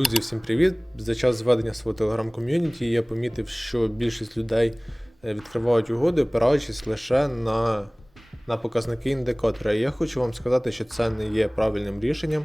Друзі, всім привіт! За час зведення свого телеграм-ком'юніті я помітив, що більшість людей е, відкривають угоди, опираючись лише на, на показники індикатора. І я хочу вам сказати, що це не є правильним рішенням.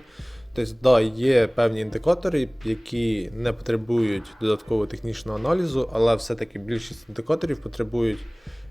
Тобто, да, є певні індикатори, які не потребують додаткового технічного аналізу, але все-таки більшість індикаторів потребують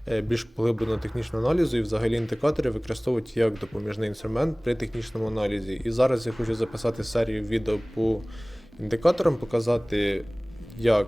е, більш поглибленого технічного аналізу, і взагалі індикатори використовують як допоміжний інструмент при технічному аналізі. І зараз я хочу записати серію відео по індикаторам, показати, як,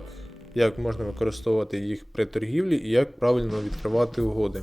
як можна використовувати їх при торгівлі і як правильно відкривати угоди.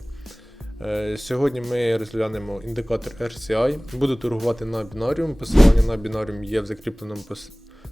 Е, Сьогодні ми розглянемо індикатор RCI. Буду торгувати на бінаріум. Посилання на бінаріум є в закріпленому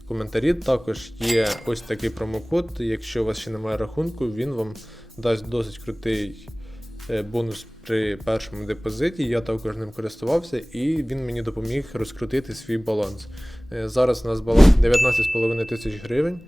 коментарі. Також є ось такий промокод. Якщо у вас ще немає рахунку, він вам дасть досить крутий бонус при першому депозиті. Я також ним користувався, і він мені допоміг розкрутити свій баланс. Е, Зараз у нас баланс 19,5 тисяч гривень.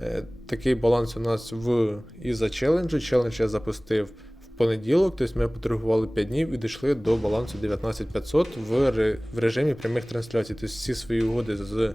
Е, Такий баланс у нас в іза челенджу. Челендж я запустив в понеділок, тобто ми поторгували 5 днів і дійшли до балансу 19500 в, в режимі прямих трансляцій. Тобто всі свої угоди з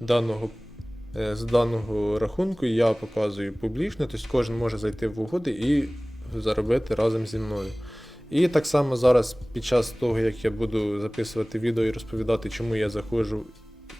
даного, е, з даного рахунку я показую публічно, тобто кожен може зайти в угоди і заробити разом зі мною. І так само зараз, під час того, як я буду записувати відео і розповідати, чому я заходжу,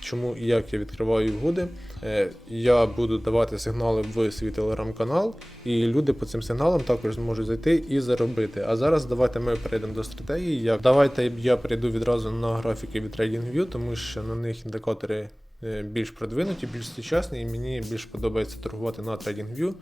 чому і як я відкриваю угоди, е, я буду давати сигнали в свій телеграм-канал, і люди по цим сигналам також зможуть зайти і заробити. А зараз давайте ми перейдемо до стратегії. Як давайте я перейду відразу на графіки від TradingView, тому що на них індикатори е, більш продвинуті, більш сучасні, і мені більш подобається торгувати на TradingView.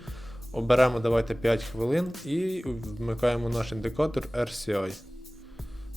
Оберемо давайте 5 хвилин і вмикаємо наш індикатор RCI.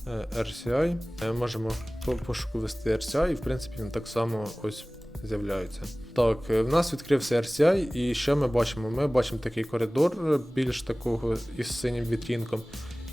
Е, RCI. Е, Можемо по пошуку ввести RCI, і в принципі він так само ось з'являється. Так, е, в нас відкрився RCI, і що ми бачимо? Ми бачимо такий коридор більш такого із синім вітрінком.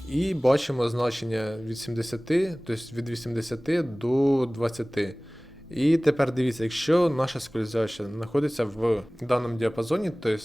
І бачимо значення від 70, тобто від 80 до 20. І тепер дивіться, якщо наша скользяща знаходиться в даному діапазоні, тобто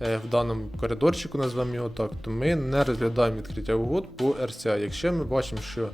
в даному коридорчику, назвемо його так, то ми не розглядаємо відкриття угод по RCA. Якщо ми бачимо, що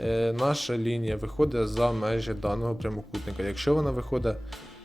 е, наша лінія виходить за межі даного прямокутника. Якщо вона виходить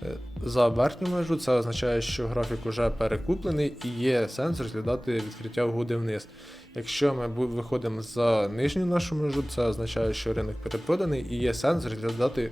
е, за верхню межу, це означає, що графік вже перекуплений і є сенс розглядати відкриття угоди вниз. Якщо ми виходимо за нижню нашу межу, це означає, що ринок перепроданий і є сенс розглядати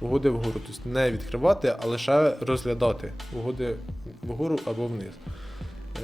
угоди вгору. Тобто не відкривати, а лише розглядати угоди вгору або вниз.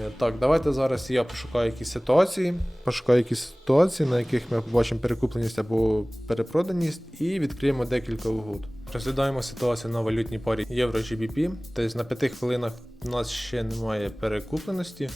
Е, Так, давайте зараз я пошукаю якісь ситуації. Пошукаю якісь ситуації, на яких ми побачимо перекупленість або перепроданість, і відкриємо декілька угод. Розглядаємо ситуацію на валютній парі євро GBP. Тобто на 5 хвилинах у нас ще немає перекупленості,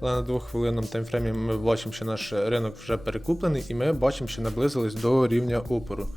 але на 2 хвилинному таймфреймі ми бачимо, що наш ринок вже перекуплений, і ми бачимо, що наблизились до рівня опору.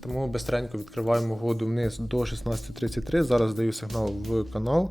Тому бистренько відкриваємо угоду вниз до 16.33. Зараз даю сигнал в канал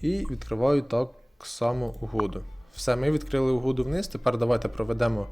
і відкриваю так само угоду. Все, ми відкрили угоду вниз. Тепер давайте проведемо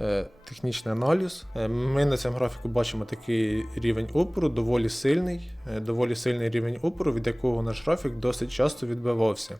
е, технічний аналіз. Е, ми на цьому графіку бачимо такий рівень опору, доволі сильний, е, доволі сильний рівень опору, від якого наш графік досить часто відбивався.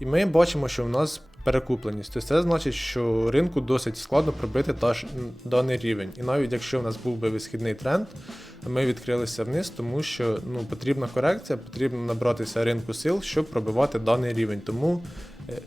І ми бачимо, що в нас перекупленість. Тобто це значить, що ринку досить складно пробити та даний рівень. І навіть якщо в нас був би висхідний тренд, ми відкрилися вниз, тому що ну, потрібна корекція, потрібно набратися ринку сил, щоб пробивати даний рівень. Тому е,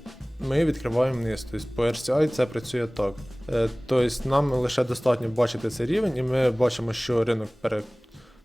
ми відкриваємо вниз. Тобто по RCI це працює так. Е, Тобто нам лише достатньо бачити цей рівень, і ми бачимо, що ринок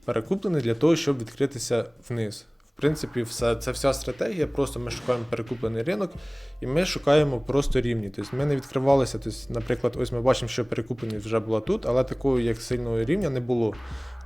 перекуплений для того, щоб відкритися вниз. В принципі, все, це вся стратегія. Просто ми шукаємо перекуплений ринок і ми шукаємо просто рівні. Тобто ми не відкривалися. Тобто, наприклад, ось ми бачимо, що перекупленість вже була тут, але такого як сильного рівня не було.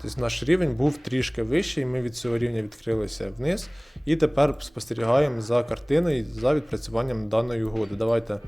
Тобто наш рівень був трішки вищий, ми від цього рівня відкрилися вниз. І тепер спостерігаємо за картиною, за відпрацюванням даної угоди. Давайте.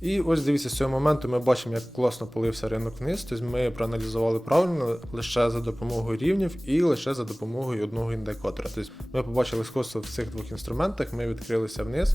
І ось дивіться, з цього моменту ми бачимо, як класно полився ринок вниз. Тобто ми проаналізували правильно лише за допомогою рівнів і лише за допомогою одного індикатора. Тобто ми побачили сходство в цих двох інструментах, ми відкрилися вниз.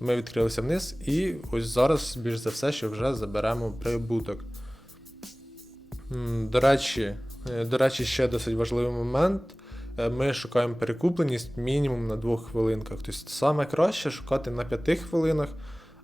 Ми відкрилися вниз, і ось зараз, більш за все, що вже заберемо прибуток. До речі, Е, До речі, ще досить важливий момент. Е, Ми шукаємо перекупленість мінімум на двох хвилинках. Тобто саме краще шукати на 5 хвилинах,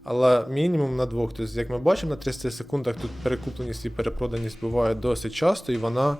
але мінімум на двох. Тобто, як ми бачимо, на 30 секундах тут перекупленість і перепроданість буває досить часто, і вона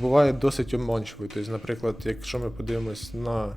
буває досить обманчивою. Тобто, наприклад, якщо ми подивимось на,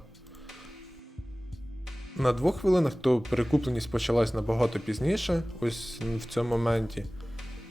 на двох хвилинах, то перекупленість почалась набагато пізніше, ось в цьому моменті.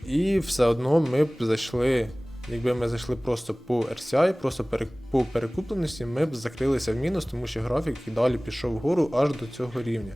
І все одно ми б зайшли, якби ми зайшли просто по RCI, просто по перекупленості, ми б закрилися в мінус, тому що графік і далі пішов вгору аж до цього рівня.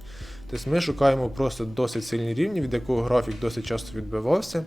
Тобто ми шукаємо просто досить сильні рівні, від якого графік досить часто відбивався.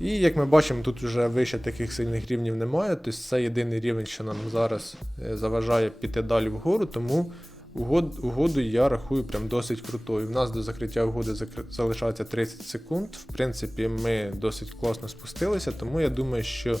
І як ми бачимо, тут вже вище таких сильних рівнів немає. Тобто це єдиний рівень, що нам зараз е, заважає піти далі вгору, тому угоду я рахую прям досить крутою. У нас до закриття угоди залишається 30 секунд. В принципі, ми досить класно спустилися, тому я думаю, що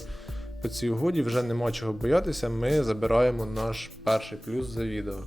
по цій угоді вже нема чого боятися. Ми забираємо наш перший плюс за відео.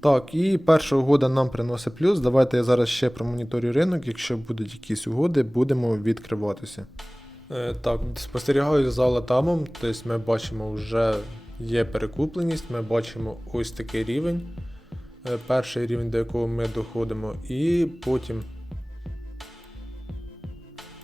Так, і перша угода нам приносить плюс. Давайте я зараз ще промоніторю ринок. Якщо будуть якісь угоди, будемо відкриватися. Е, так, спостерігаю за латамом, тобто ми бачимо, вже є перекупленість, ми бачимо ось такий рівень. Е, перший рівень, до якого ми доходимо, і потім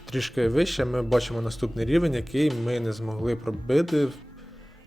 трішки вище ми бачимо наступний рівень, який ми не змогли пробити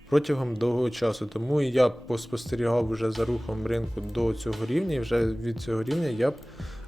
протягом довгого часу. Тому я поспостерігав вже за рухом ринку до цього рівня, і вже від цього рівня я б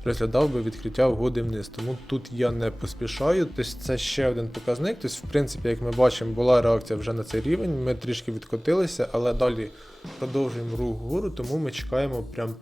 розглядав би відкриття угоди вниз. Тому тут я не поспішаю. Тобто це ще один показник. Тобто, в принципі, як ми бачимо, була реакція вже на цей рівень. Ми трішки відкотилися, але далі продовжуємо рух вгору, тому ми чекаємо прям.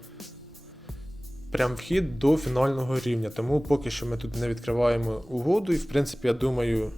Прям вхід до фінального рівня. Тому поки що ми тут не відкриваємо угоду, і в принципі, я думаю,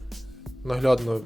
наглядно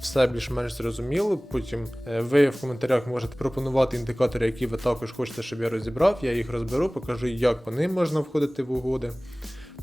все більш-менш зрозуміло. Потім е, ви в коментарях можете пропонувати індикатори, які ви також хочете, щоб я розібрав. Я їх розберу, покажу, як по ним можна входити в угоди.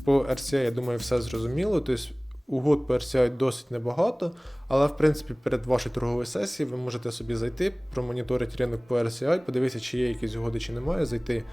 По RCI, я думаю, все зрозуміло. Тобто угод по RCI досить небагато, але в принципі перед вашою торговою сесією ви можете собі зайти, промоніторити ринок по RCI, подивитися, чи є якісь угоди, чи немає, зайти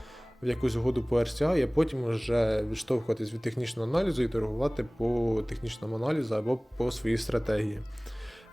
в якусь угоду по RCI, а потім вже відштовхуватись від технічного аналізу і торгувати по технічному аналізу або по своїй стратегії.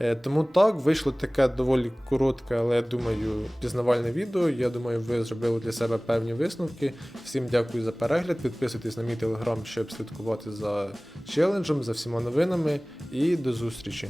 Е, Тому так, вийшло таке доволі коротке, але я думаю, пізнавальне відео. Я думаю, ви зробили для себе певні висновки. Всім дякую за перегляд. Підписуйтесь на мій телеграм, щоб слідкувати за челенджем, за всіма новинами. І до зустрічі!